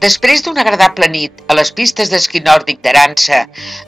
Després d'una agradable nit a les pistes d'esquí nòrdic d'Arança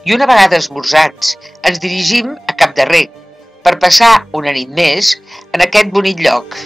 i una vegada esmorzats, ens dirigim a Cap de Rec per passar una nit més en aquest bonic lloc.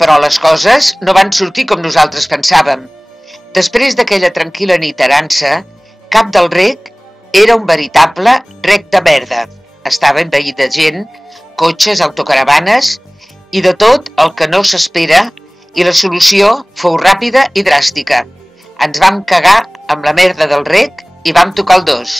Però les coses no van sortir com nosaltres pensàvem. Després d'aquella tranquil·la nit a Cap del Rec era un veritable rec de merda. Estava envaït de gent, cotxes, autocaravanes i de tot el que no s'espera i la solució fou ràpida i dràstica. Ens vam cagar amb la merda del rec i vam tocar el dos.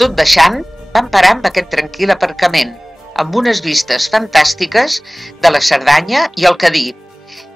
Tot baixant, vam parar amb aquest tranquil aparcament, amb unes vistes fantàstiques de la Cerdanya i el Cadí.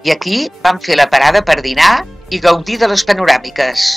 I aquí vam fer la parada per dinar i gaudir de les panoràmiques.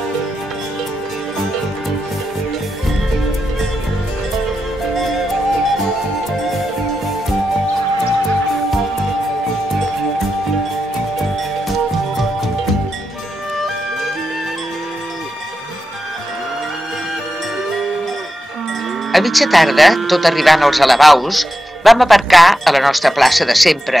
A mitja tarda, tot arribant als alabaus, vam aparcar a la nostra plaça de sempre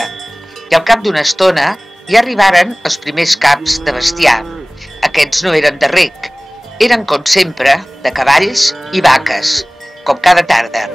i al cap d'una estona ja arribaren els primers caps de bestiar. Aquests no eren de rec, eren, com sempre, de cavalls i vaques, com cada tarda.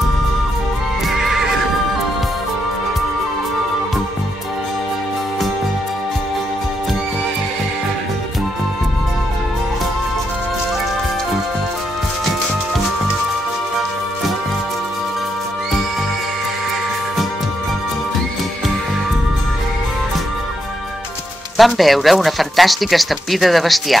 Vam veure una fantàstica estampida de bestiar,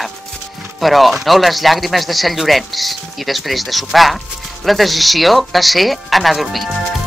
però no les llàgrimes de Sant Llorenç, i després de sopar, la decisió va ser anar a dormir.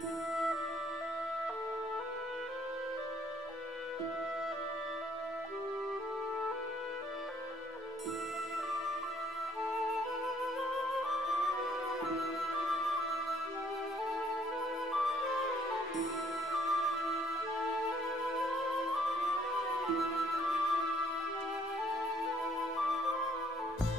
A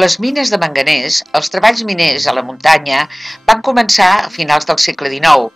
les mines de manganès, els treballs miners a la muntanya van començar a finals del segle XIX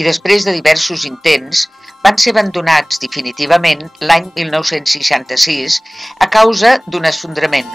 i després de diversos intents van ser abandonats definitivament l'any 1966 a causa d'un esfondrament.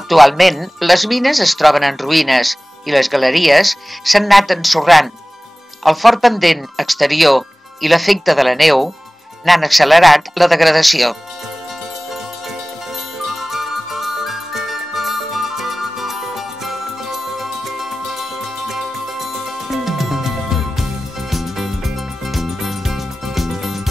Actualment, les mines es troben en ruïnes i les galeries s'han anat ensorrant. El fort pendent exterior i l'efecte de la neu n'han accelerat la degradació.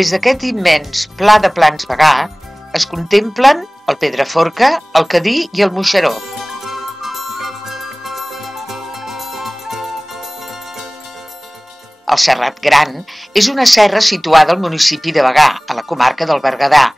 Des d'aquest immens pla de plans vegà es contemplen el Pedraforca, el Cadí i el Moixeró. El Serrat Gran és una serra situada al municipi de Bagà, a la comarca del Berguedà,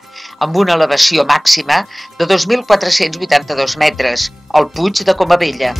amb una elevació màxima de 2.482 metres, al Puig de Comabella.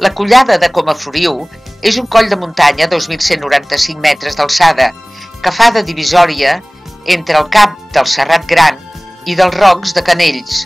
La collada de Comaforiu és un coll de muntanya a 2.195 metres d'alçada que fa de divisòria entre el cap del Serrat Gran i dels Rocs de Canells,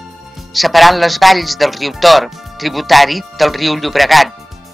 separant les valls del riu Tor, tributari del riu Llobregat,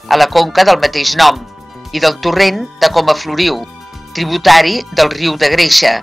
a la conca del mateix nom, i del torrent de Comafloriu, tributari del riu de Greixa,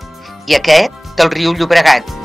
i aquest del riu Llobregat.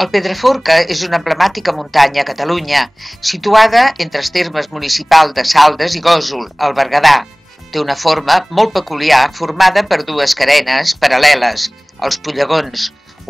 El Pedraforca és una emblemàtica muntanya a Catalunya, situada entre els termes municipal de Saldes i Gòsol, al Berguedà. Té una forma molt peculiar formada per dues carenes paral·leles, els pollegons,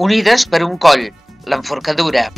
unides per un coll, l'enforcadura.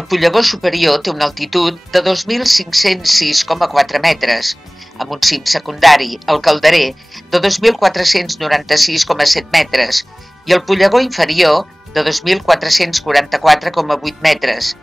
El pollegó superior té una altitud de 2.506,4 metres, amb un cim secundari, el calderer, de 2.496,7 metres i el pollegó inferior de 2.444,8 metres.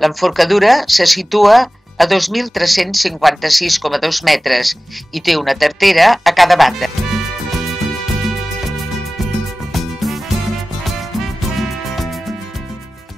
L'enforcadura se situa a 2.356,2 metres i té una tartera a cada banda.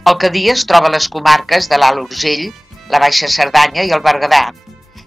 El Cadí es troba a les comarques de l'Alt Urgell, la Baixa Cerdanya i el Berguedà.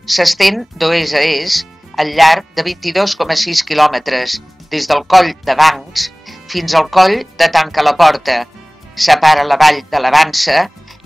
S'estén d'oest a est al llarg de 22,6 quilòmetres, des del coll de Bancs fins al coll de Tanca la Porta. Separa la vall de l'Avança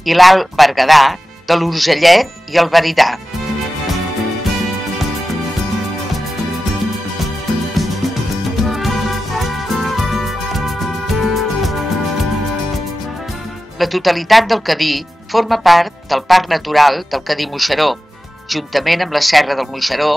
i l'Alt Berguedà de l'Urgellet i el Veridà. La totalitat del Cadí forma part del Parc Natural del Cadí Moixeró, juntament amb la Serra del Moixeró,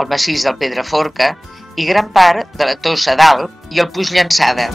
el massís del Pedraforca i gran part de la Tossa d'Alp i el Puig Llançada.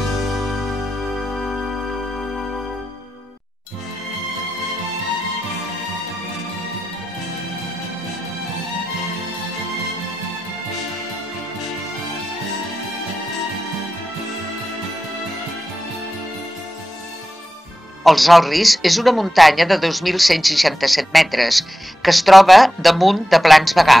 Els Orris és una muntanya de 2.167 metres que es troba damunt de Plans Vegà.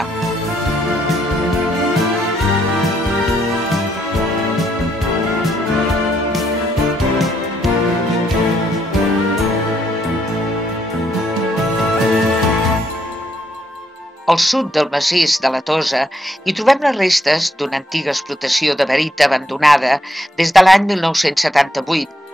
Al sud del massís de la Tosa hi trobem les restes d'una antiga explotació de barita abandonada des de l'any 1978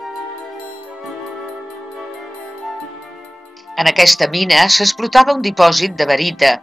En aquesta mina s'explotava un dipòsit de barita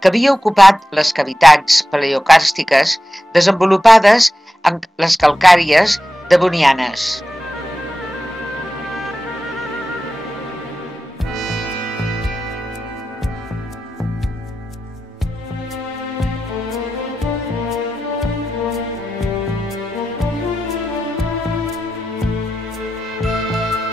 que havia ocupat les cavitats paleocàrstiques desenvolupades en les calcàries devonianes.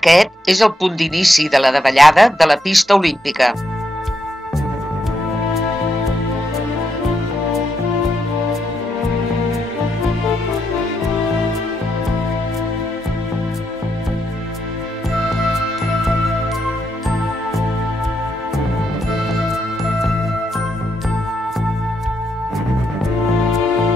Aquest és el punt d'inici de la davallada de la pista olímpica.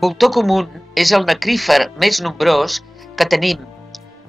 Voltor comú és el necrífer més nombrós que tenim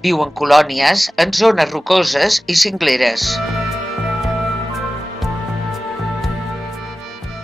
Viu en colònies en zones rocoses i cingleres.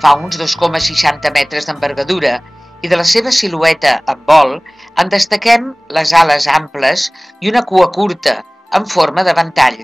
Fa uns 2,60 metres d'envergadura i de la seva silueta en vol en destaquem les ales amples i una cua curta, en forma de ventall.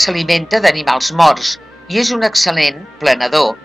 S'alimenta d'animals morts i és un excel·lent planador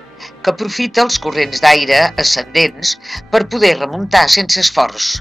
que aprofita els corrents d'aire ascendents per poder remuntar sense esforç.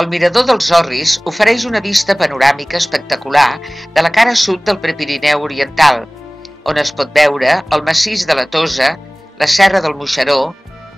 El mirador dels Orris ofereix una vista panoràmica espectacular de la cara sud del Prepirineu Oriental, on es pot veure el massís de la Tosa, la Serra del Moixeró,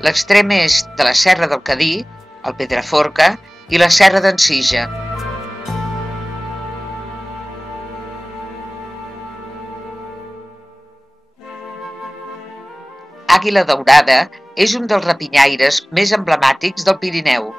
l'extrem est de la Serra del Cadí, el Pedraforca i la Serra d'en Sija. Àguila Daurada és un dels rapinyaires més emblemàtics del Pirineu.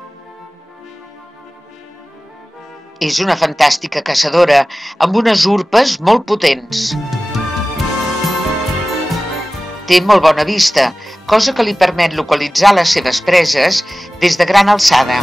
És una fantàstica caçadora, amb unes urpes molt potents. Té molt bona vista, cosa que li permet localitzar les seves preses des de gran alçada.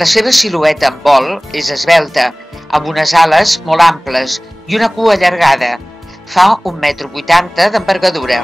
La seva silueta en vol és esbelta, amb unes ales molt amples i una cua allargada. Fa un metro d'envergadura.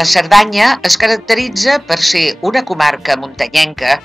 La Cerdanya es caracteritza per ser una comarca muntanyenca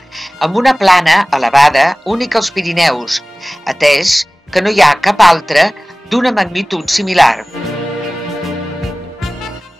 amb una plana elevada única als Pirineus, atès que no hi ha cap altra d'una magnitud similar.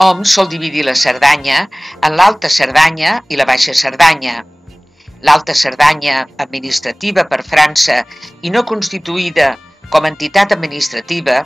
Hom sol dividir la Cerdanya en l'Alta Cerdanya i la Baixa Cerdanya. L'Alta Cerdanya, administrativa per França i no constituïda com a entitat administrativa,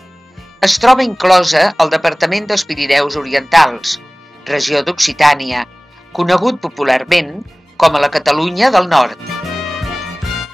es troba inclosa al Departament dels Pirineus Orientals, regió d'Occitània, conegut popularment com a la Catalunya del Nord.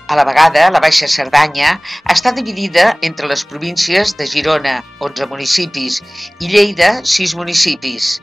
A la vegada, la Baixa Cerdanya està dividida entre les províncies de Girona, 11 municipis, i Lleida, 6 municipis.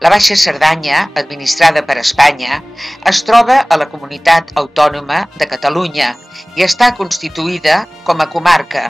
La Baixa Cerdanya, administrada per Espanya, es troba a la Comunitat Autònoma de Catalunya i està constituïda com a comarca,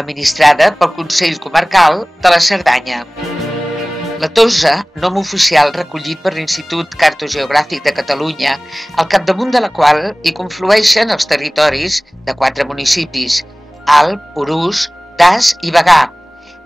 administrada pel Consell Comarcal de la Cerdanya. La Tosa, nom oficial recollit per l'Institut Cartogeogràfic de Catalunya, al capdamunt de la qual hi conflueixen els territoris de quatre municipis, Alp, Urús, Das i Bagà.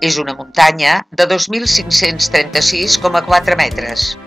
És una muntanya de 2.536,4 metres.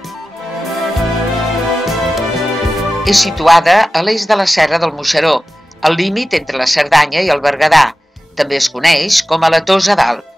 És situada a l'est de la Serra del Moixeró, al límit entre la Cerdanya i el Berguedà. També es coneix com a la Tosa d'Alp.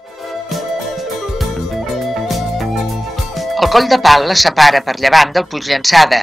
El coll de pal la separa per llevant del Puig Llançada.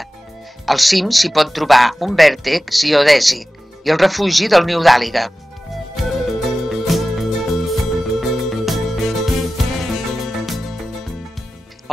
Al cim s'hi pot trobar un vèrtex geodèsic i el refugi del niu d'àliga.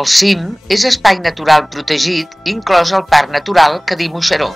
El cim és espai natural protegit, inclòs el Parc Natural Cadí-Moixeró.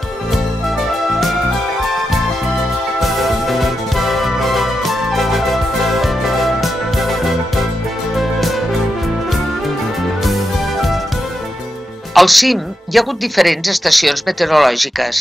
Al cim hi ha hagut diferents estacions meteorològiques.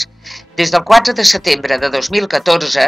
Des del 4 de setembre de 2014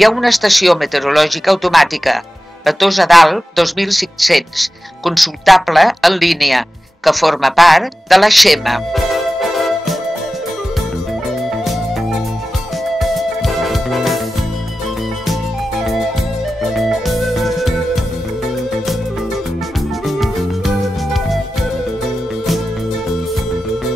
hi ha una estació meteorològica automàtica, la Tosa d'Alt 2500, consultable en línia, que forma part de la XEMA.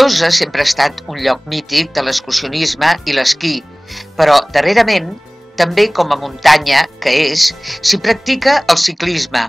La Tosa sempre ha estat un lloc mític de l'excursionisme i l'esquí, però darrerament, també com a muntanya que és, s'hi practica el ciclisme,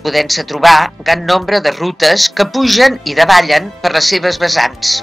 podent-se trobar gran nombre de rutes que pugen i davallen per les seves vessants.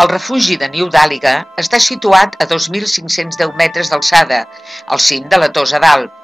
El refugi de Niu d'Àliga està situat a 2.510 metres d'alçada, al cim de la Tosa d'Alp,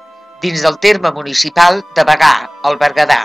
dins del terme municipal de Bagà, al Berguedà.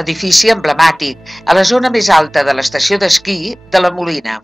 Edifici emblemàtic a la zona més alta de l'estació d'esquí de la Molina.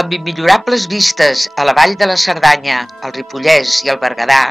Amb immillorables vistes a la vall de la Cerdanya, el Ripollès i el Berguedà,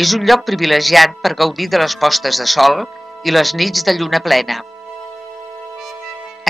és un lloc privilegiat per gaudir de les postes de sol i les nits de lluna plena.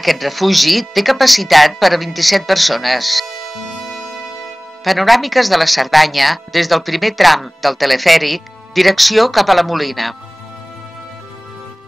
Aquest refugi té capacitat per a 27 persones. Panoràmiques de la Cerdanya des del primer tram del telefèric, direcció cap a la Molina.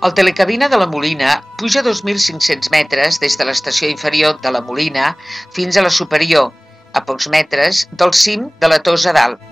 El telecabina de la Molina puja 2.500 metres des de l'estació inferior de la Molina fins a la superior, a pocs metres del cim de la Tosa d'Alp.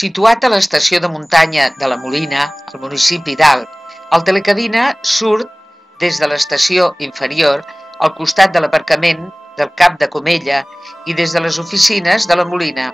Situat a l'estació de muntanya de la Molina, al municipi d'Alp, el telecabina surt des de l'estació inferior al costat de l'aparcament del Cap de Comella i des de les oficines de la Molina.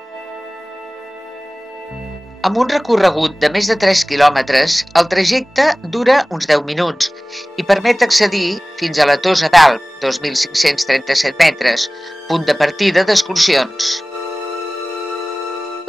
Amb un recorregut de més de 3 quilòmetres, el trajecte dura uns 10 minuts i permet accedir fins a la Tosa d'Alp, 2.537 metres, punt de partida d'excursions.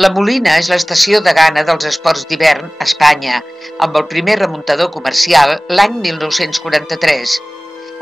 La Molina és l'estació de gana dels esports d'hivern a Espanya, amb el primer remuntador comercial l'any 1943.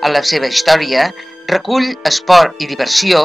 En la seva història, recull esport i diversió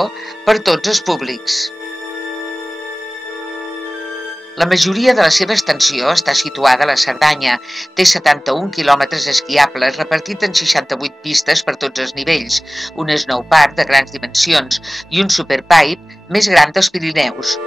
per tots els públics. La majoria de la seva extensió està situada a la Cerdanya. Té 71 quilòmetres esquiables repartits en 68 pistes per tots els nivells, un snowpark de grans dimensions i un superpipe més gran dels Pirineus.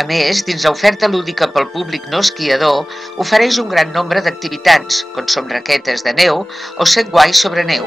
A més, dins l'oferta lúdica pel públic no esquiador, ofereix un gran nombre d'activitats, com són raquetes de neu o segway sobre neu.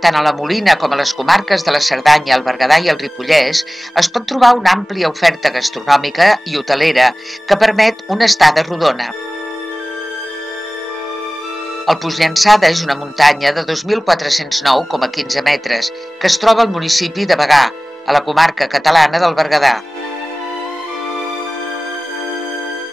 Tant a la Molina com a les comarques de la Cerdanya, el Berguedà i el Ripollès es pot trobar una àmplia oferta gastronòmica i hotelera que permet una estada rodona. El Puigllançada és una muntanya de 2.409,15 metres que es troba al municipi de Bagà, a la comarca catalana del Berguedà.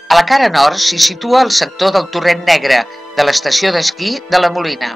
A la cara nord s'hi situa el sector del Torrent Negre, de l'estació d'esquí de la Molina.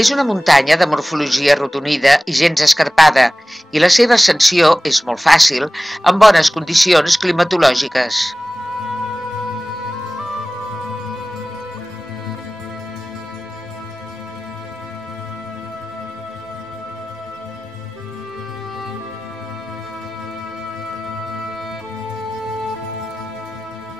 És una muntanya de morfologia arrodonida i gens escarpada, i la seva ascensió és molt fàcil, amb bones condicions climatològiques.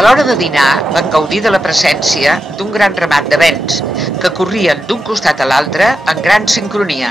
A l'hora de dinar van gaudir de la presència d'un gran ramat de vents que corrien d'un costat a l'altre en gran sincronia.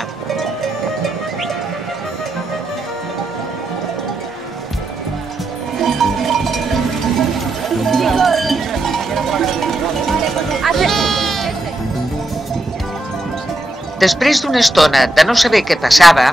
Després d'una estona de no saber què passava,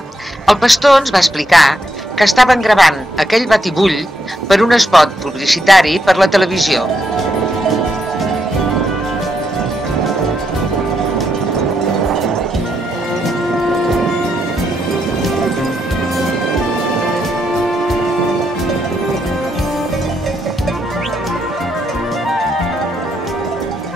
el pastor ens va explicar que estaven gravant aquell batibull per un espot publicitari per la televisió.